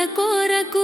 ప్రాణాల కోరకు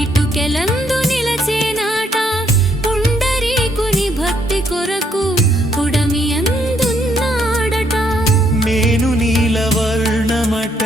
ఇటుకెలందు నిలచేనాట పుండరీకుని భక్తి కొరకు పుడమి అందున్నాడట. మేను నీలవర్ణమట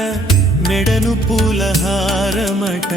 మెడను పూలహారమట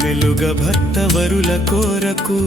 మెలుగ భక్తవరుల కోరకు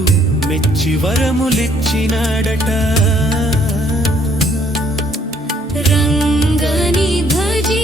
మెచ్చి వరములిచ్చినాడట. రంగని భజీ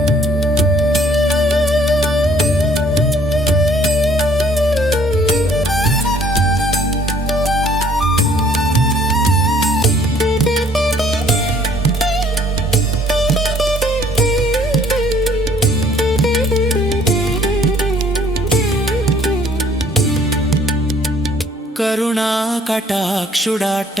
కటాక్షుడాట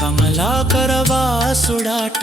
కమలాకరవాసుడాట వాసుడాట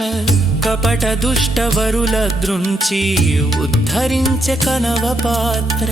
కపట దుష్టవరుల దృంచి ఉద్ధరించే కనవ పాత్ర.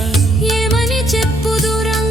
ఏమని చెప్పుదురా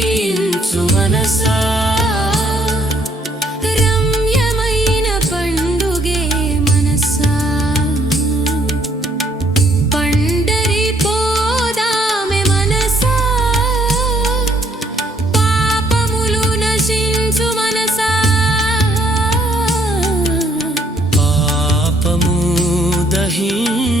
दहीम्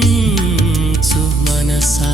मनसा।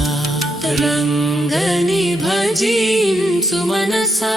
रङ्गनि भजीं सुमनसा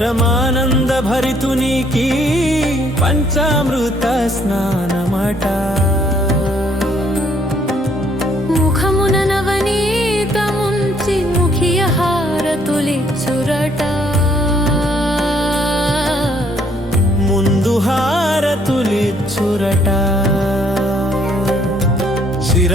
పరమానంద భరితునికి పంచామృత స్నానమట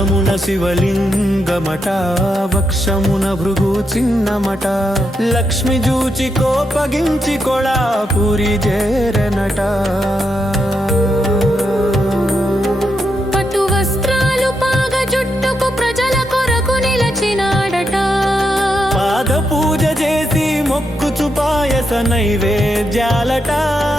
దూరమున శివలింగమటావక్షమున భృగు చిన్నమట లక్ష్మి జూచి కోపగించి కొళా పూరి చేరనట పూజ చేసి మొక్కుచు పాయస నైవేద్యాలట.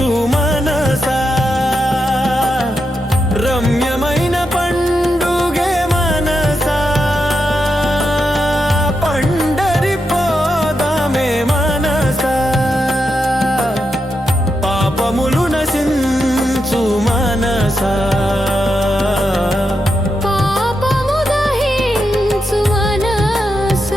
suma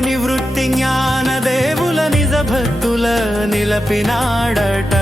నివృత్తి జ్ఞాన దేవుల నిజ భక్తుల నిలపినాడట.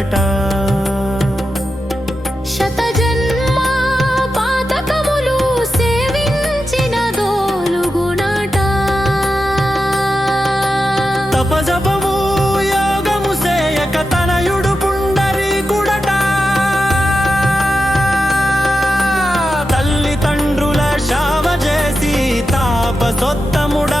ఉత్తముడా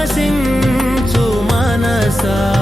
ప్రకాశించు మనసా.